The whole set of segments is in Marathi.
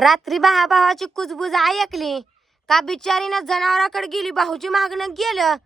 रात्री भावा भावाची कुजबुज ऐकली. का बिचारीनं जनावराकडे गेली भाऊजी मागणं गेलं?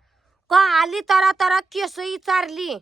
का आली तरा तरा केसही चारली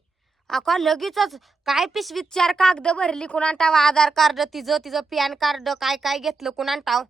अका लगेचच काय पिशवीत चार कागद भरली कुणाटाव आधार कार्ड तिचं तिचं पॅन कार्ड काय काय घेतलं कुणाटाव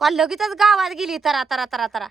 का लगेचच गावात गेली तरा तरा तरा तरा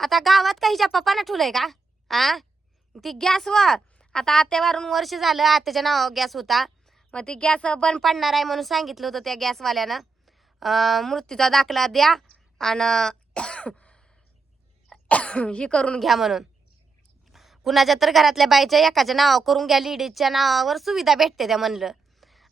आता गावात का हिच्या पप्पानं ठुलंय का? आ? ती गॅसवर आता आत्यावरून वर्ष झालं आत्याच्या नावावर गॅस होता. मग ती गॅस बंद पडणार आहे म्हणून सांगितलं होतं त्या गॅसवाल्यानं. मृत्यूचा दाखला द्या आणि ही करून घ्या म्हणून. कुणाच्या तर घरातल्या बाईच्या एकाच्या नावावर करून घ्या लेडीजच्या नावावर सुविधा भेटते त्या म्हणलं.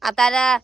आता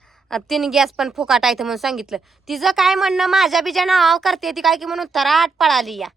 तीन गॅस पण फुकाट आहे म्हणून सांगितलं. तिचं काय म्हणणं? माझ्या बीच्या नावावर करते ती काय की म्हणून तराट पळाली या.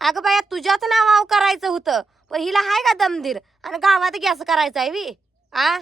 अगं बाया तुझ्याच नावावर करायचं होतं पण हिला हाय का दमदीर आणि गावात गॅस करायचा आहे वी आ?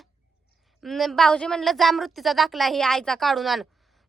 भाऊजी म्हणलं जा मृत्यूचा दाखला ही आईचा काढून आण.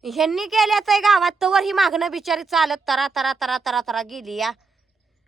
ह्यांनी केल्याच आहे गावात तवर ही मागणं बिचारी चालत तरा तरा तरा तरा तरा गेली या.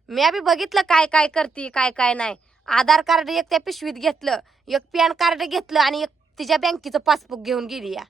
मी बी बघितलं काय काय करते काय काय नाही. आधार कार्ड एक त्या पिशवीत घेतलं एक पॅन कार्ड घेतलं आणि एक तिच्या बँकेचं पासबुक घेऊन गेली या.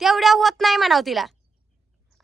तेवढ्या होत नाही म्हणाव तिला.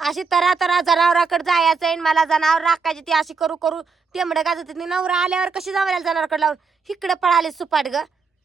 अशी तरा तरा जनावराकडे जायचं आहे मला जनावर राखायची ती अशी करू करू. टेंबडं गाजत नवरा आल्यावर कशी जावं जनावराकडे लावून इकडं पळाले सुपाट ग.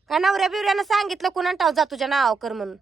का नवऱ्या बिवऱ्यानं सांगितलं कुणा टाव जा तुझ्या नावावर कर म्हणून.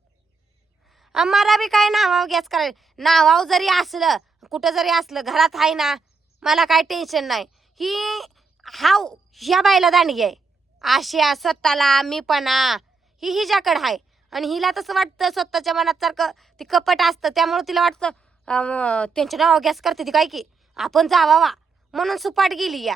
आम्हाला बी काय नावाव गॅस करायला नावाव जरी असलं कुठं जरी असलं घरात आहे ना मला काय टेन्शन नाही. ही हाव ह्या बाईला दांडगी आहे. आशिया स्वतःला मीपणा. ही हिच्याकडं आहे. आणि हिला तसं वाटतं स्वतःच्या मनात सारखं ती कपट असतं. त्यामुळं तिला वाटतं त्यांच्या नावावर गॅस करते ती काय की आपण जावावा. म्हणून सुपाट गेली या.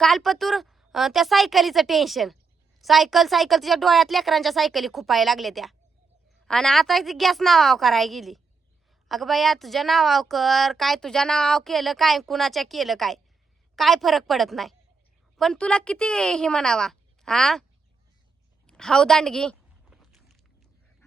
कालपतूर त्या सायकलीचं टेन्शन. सायकल सायकल तिच्या डोळ्यात लेकरांच्या सायकली खुपायला लागले त्या. आणि आता ती गॅस नावाव करायला गेली. अगं बाया तुझ्या नावाव कर काय तुझ्या नावाव केलं काय कुणाच्या केलं काय? काय फरक पडत नाही. पण तुला किती हे म्हणावा हा हाव दांडगी.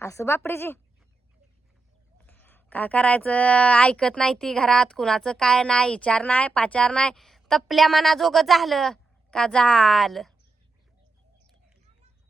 असं बापडीजी. काय करायचं? ऐकत नाही ती घरात कुणाचं काय नाही विचार नाही पाचार नाही. तपल्या मनाजोगं झालं का झालं?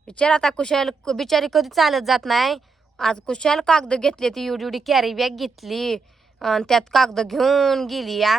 विचार आता कुशल बिचारी कधी चालत जात नाही? आज कुशाल कागद घेतले ती एवढी एवढी कॅरी बॅग घेतली. आणि त्यात कागद घेऊन गेली या.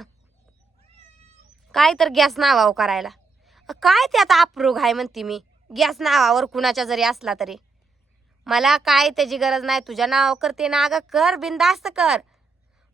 काय तर गॅस नावावर करायला. काय ते आता अप्रूग आहे म्हणते मी. गॅस नावावर कुणाच्या जरी असला तरी. मला काय त्याची गरज नाही तुझ्या नावावर करते ना अगं कर बिंदास्त कर.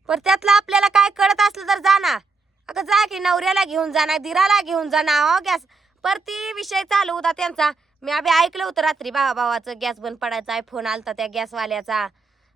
पण त्यातलं आपल्याला काय कळत असलं तर जा ना अगं जा की नवऱ्याला घेऊन जा ना दिराला घेऊन जा ना हो गॅस पर ती विषय चालू होता त्यांचा. मी आम्ही ऐकलं होतं रात्री भावा भावाचं गॅस बंद पडायचा आहे फोन आलता त्या गॅसवाल्याचा.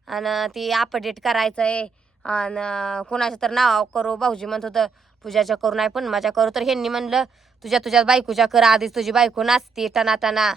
आणि ती अपडेट करायचं आहे आणि कोणाच्या तर नाव करू भाऊजी म्हणत होतं पूजाच्या करू नाही पण माझ्या करू. तर ह्यांनी म्हणलं तुझ्या तुझ्या बायकोच्या कर आधीच तुझी बायको नाचते टना टना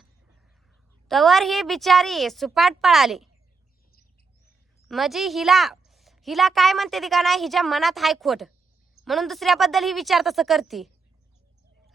तवर ही बिचारी सुपाट पळाली. म्हणजे हिला हिला काय म्हणते ती का नाही हिच्या मनात हाय खोट. म्हणून दुसऱ्याबद्दल ही विचार तसं करते.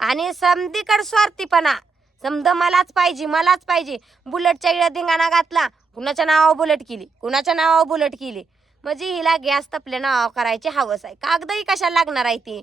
आणि समधीकड स्वार्थीपणा. समजा मलाच पाहिजे मलाच पाहिजे. बुलेटच्या इळ्या धिंगाणा घातला कुणाच्या नावावर बुलेट केली? कुणाच्या नावावर बुलेट केली? म्हणजे हिला गॅस तपल्या नावावर करायची हवस आहे. कागदही कशाला लागणार आहे ती?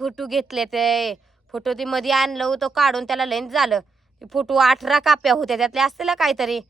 फोटो घेतले ते. फोटो ती मध्ये आणलं होतं काढून त्याला लेन्स झालं. फोटो अठरा काप्या होत्या त्यातल्या असतील काहीतरी.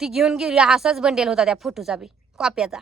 ती घेऊन गेली असाच बंडेल होता त्या फोटोचा बी कॉप्याचा.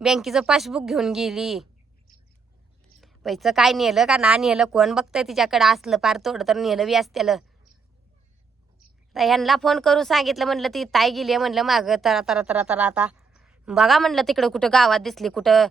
बँकेचं पासबुक घेऊन गेली. पैचं काय नेलं का ना नेलं कोण बघतंय तिच्याकडं? असलं पार थोडं तर नेलं बी असतेलं तर ह्यांना फोन करून सांगितलं म्हणलं ती ताई गेली म्हणलं मागं तरा तरा तरा तरा आता. बघा म्हणलं तिकडं कुठं गावात दिसली कुठं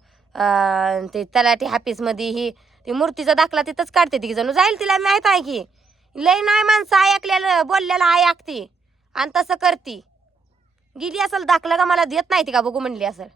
ते तलाठी ऑफिसमध्ये ही ती मूर्तीचा दाखला तिथंच काढते ती. जणू जाईल तिला माहीत आहे की. लय नाही माणसं ऐकलेलं बोललेलं आहे ऐकती आणि तसं करती. गेली असेल दाखला का मला देत नाही ती का बघू म्हणली असेल.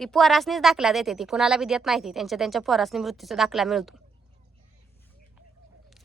ती पोरासनीच दाखला देते ती. कुणाला बी देत नाही ती. त्यांच्या त्यांच्या पोरासनी मृत्यूचा दाखला मिळतो.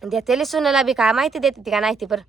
देतेली सुनेला बी काय माहिती देते ती का नाही ती पर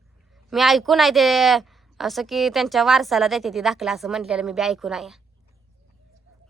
मी ऐकून आहे ते असं की त्यांच्या वारसाला देते ती दाखला असं म्हटलेलं मी बी ऐकून आहे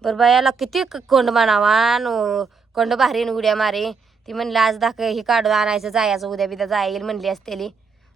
बरं बायाला किती कोंड म्हणावा नो कोंड भारी उड्या मारे. ती म्हणली आज दाख ही काढून आणायचं जायचं उद्या बिद्या येईल म्हणली असतेली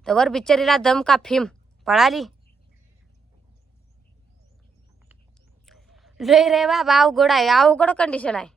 तर वर बिचारीला दम का फिम पळाली. लय रे बाबा अवघड आहे अवघड कंडिशन आहे.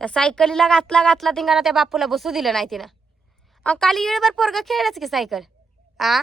त्या सायकलीला घातला घातला तिंगाना त्या बापूला बसू दिलं नाही तिनं. काल येळभर पोरग खेळलंच की सायकल. आ?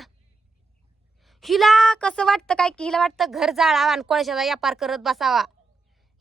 हिला कसं वाटतं काय की हिला वाटतं घर जाळावा आणि कोळशाचा व्यापार करत बसावा?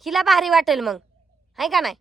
हिला भारी वाटेल मग. आहे का नाही?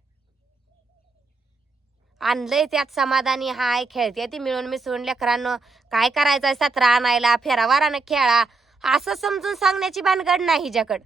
आणलंय त्यात समाधानी हाय खेळते ती मिळून मिसळून लेकरांनो. काय करायचंय? सतरा आणायला फेरावारानं खेळा. असं समजून सांगण्याची भानगड नाही हिच्याकडं.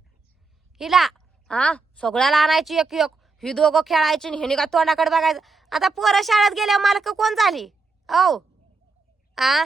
हिला हा सगळ्याला आणायची एक एक. ही दोघं खेळायची आणि हिने का तोंडाकडे बघायचं? आता पोरं शाळेत गेल्यावर मालक कोण झाली? औ। आ?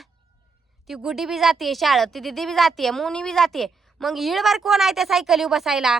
ती गुडी बी जाते शाळेत ती दिदी बी जाते मुनी बी जाते मग इळभर कोण आहे त्या सायकली बसायला?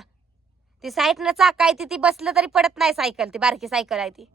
ती साईडनं चाक आहे ती ती बसलं तरी पडत नाही सायकल ती बारकी सायकल आहे ती.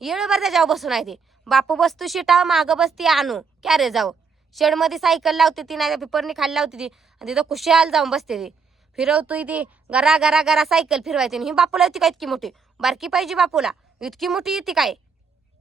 येळभर त्याच्यावर बसून आहे ती. बापू बसतो शिटा मागं बसती आणू. कॅरे जाऊ? शेडमध्ये सायकल लावते ती नाही पेपरनी खाली लावते ती. आणि तिथं कुशाल जाऊन बसते ती. फिरवतोय ती गरा गरा गरा सायकल फिरवायची. ही बापूला येते का इतकी मोठी? बारकी पाहिजे बापूला. इतकी मोठी येते काय?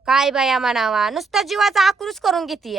काय बाया म्हणावा? नुसता जीवाचा आक्रोश करून घेते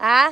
हा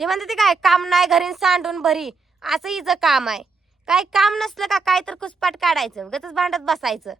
ती म्हणते ती काय काम नाही घरी सांडून भरी. असं हिचं काम आहे. काय काम नसलं का काय तर कुसपाट काढायचं उगाच भांडत बसायचं.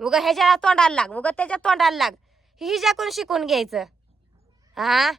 उगा ह्याच्या तोंडाला लाग उगा त्याच्या तोंडाला लाग. हिच्याकडून शिकून घ्यायचं. हा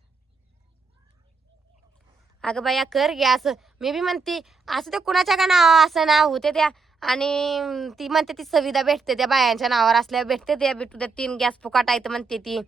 अगं बाया कर घ्या असं. मी बी म्हणते असं ते कुणाच्या का नाव असं नाव होते त्या आणि ती म्हणते ती सुविधा भेटते त्या बायांच्या नावावर असल्या भेटते त्या भेटू त्या तीन गॅस फुकाट आहेत म्हणते ती.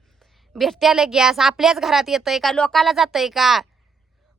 भेटते गॅस. आपल्याच घरात येतंय का? लोकाला जातंय का?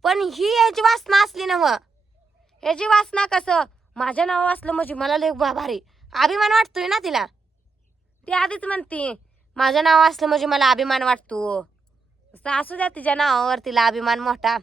पण ही याची वासना असली ना मग ह्याची वासना कसं? माझ्या नाव असलं म्हणजे मला लय भारी. अभिमान वाटतोय ना तिला? ती आधीच म्हणते माझं नाव असलं म्हणजे मला अभिमान वाटतो. असं असू द्या तिच्या नावावर तिला अभिमान मोठा.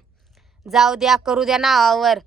जाऊ द्या करू द्या नावावर.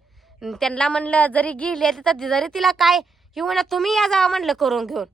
त्यांना म्हणलं जरी गेली तर जरी तिला काय ही म्हणा तुम्ही या जावा म्हणलं करून घेऊन.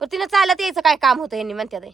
पण तिनं चालत यायचं काय काम होतं यांनी म्हणतात ते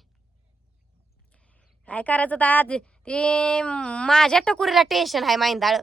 काय करायचं आता आज? ते माझ्या टकुरीला टेन्शन आहे माईंदाळ.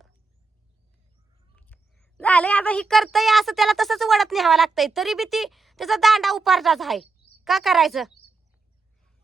झालंय आता ही करतय असं त्याला तसंच वडत न्यावं लागतंय. तरी बी ती त्याचा दांडा उपारताच आहे. का करायचं?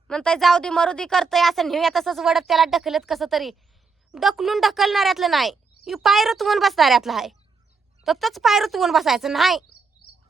म्हणताय जाऊ दे मरू दे करतय असं नेऊया तसंच वडत त्याला ढकलत कसं तरी. ढकलून ढकलणाऱ्यातलं नाही. ही पाय रुतवून बसणाऱ्यातलं आहे. तसंच पाय रुतवून बसायचं. नाही.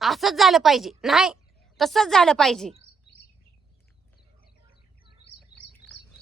असंच झालं पाहिजे. नाही. तसंच झालं पाहिजे.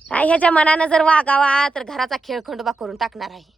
काय ह्याच्या मनानं जर वागावा तर घराचा खेळखंडोबा करून टाकणार आहे.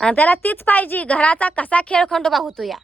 आणि त्याला तीच पाहिजे घराचा कसा खेळखंडोबा होतो या.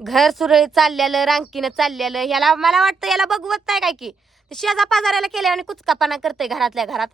घर सुरळीत चाललेलं रांकीनं चाललेलं याला मला वाटतं याला बघवत नाही काय की. ते शेजा पाजाऱ्याला केल्या आणि कुचकापणा करते घरातल्या घरात.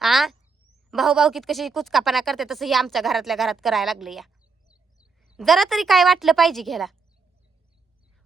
आ? भाऊ भाऊ कित कशी कुचकापणा करते तसं ही आमच्या घरातल्या घरात करायला लागले या. जरा तरी काय वाटलं पाहिजे घ्यायला.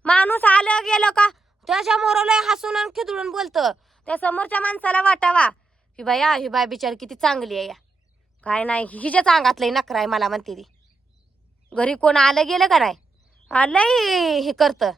माणूस आलं गेलं का? त्याच्या मोरला हसून आणि खिदळून बोलतं. त्या समोरच्या माणसाला वाटावा की बाया ही बाय बिचार किती चांगली आहे या. काय नाही हिच्याच अंगातलंही नकरा आहे मला म्हणते ती. घरी कोण आलं गेलं का नाही? आलंय हे करतं.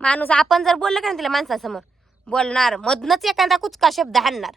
माणूस आपण जर बोललं का नाही तिला माणसासमोर? बोलणार मधनच एखादा कुचका शब्द हाणणार.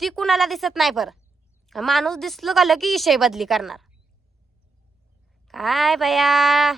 ती कुणाला दिसत नाही बरं. माणूस दिसलो का लगी विषय बदली करणार? काय बया?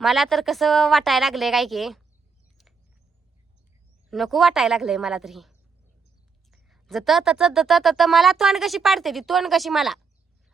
मला तर कसं वाटायला लागलंय काय की? नको वाटायला लागलंय मला तरी. जत तच दत तत मला तोंड कशी पाडते ती? तोंड कशी मला?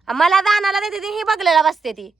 मला दानाला देते ती ही बघलेला बसते ती.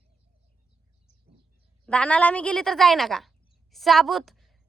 दानाला मी गेली तर जाय ना का? साबूत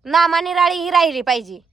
नामानिराळी ही राहिली पाहिजे.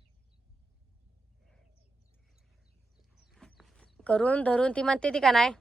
करून धरून ती म्हणते ती का नाही?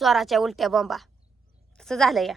चोराच्या उलट्या बॉम्बा तसं झालं या.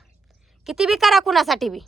किती बी करा कुणासाठी बी.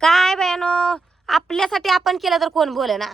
काय बयानो आपल्यासाठी आपण केलं तर कोण बोले ना?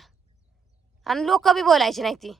आणि लोक बी बोलायची नाही ती.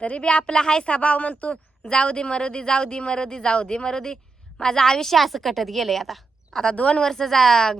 तरी बी आपला हाय स्वभाव म्हणतो जाऊ दे मरू दे जाऊ दे मरू दे जाऊ दे मरू दे माझं आयुष्य असं कटत गेलंय आता. आता दोन वर्ष जा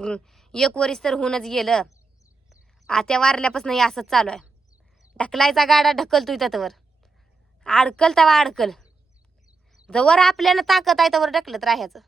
एक वरीस तर होऊनच गेलं. आत्या वारल्यापासून हे असंच चालू आहे. ढकलायचा गाडा ढकलतोय त्यावर अडकल तवा अडकल जवळ आपल्याला ताकद आहे तवर ढकलत राहायचं.